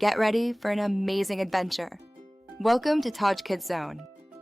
Get ready for an amazing adventure. Welcome to Taj Kids Zone.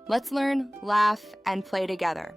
Let's learn, laugh, and play together.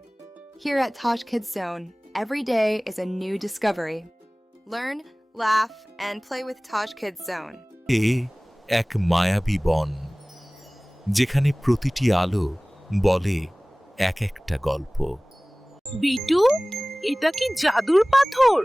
Here at Taj Kids Zone, every day is a new discovery. Learn, laugh, and play with Taj Kids Zone. এ এক মায়াবী বন যেখানে প্রতিটি আলো বলে এক একটা গল্প বিটু এটা কি জাদুর পাথর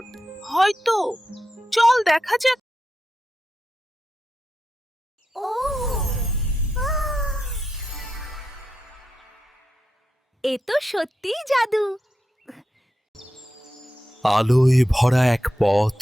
হয়তো চল দেখা যাক এ তো সত্যিই জাদু। আলোয় ভরা এক পথ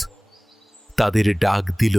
তাদের ডাক দিল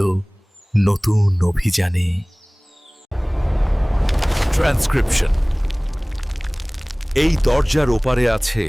নতুন অভিযানে। ট্রান্সক্রিপশন এই দরজার ওপারে আছে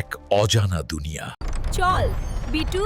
এক অজানা দুনিয়া। চল বিটু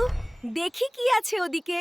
দেখি কি আছে ওদিকে।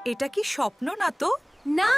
এটা কি স্বপ্ন না তো? না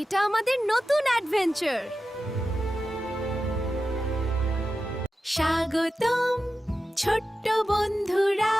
এটা আমাদের নতুন অ্যাডভেঞ্চার স্বাগতম, ছোট্ট বন্ধুরা।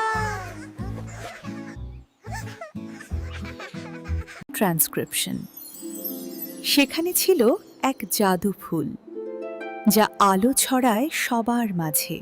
ট্রান্সক্রিপশন সেখানে ছিল এক জাদু ফুল, যা আলো ছড়ায় সবার মাঝে।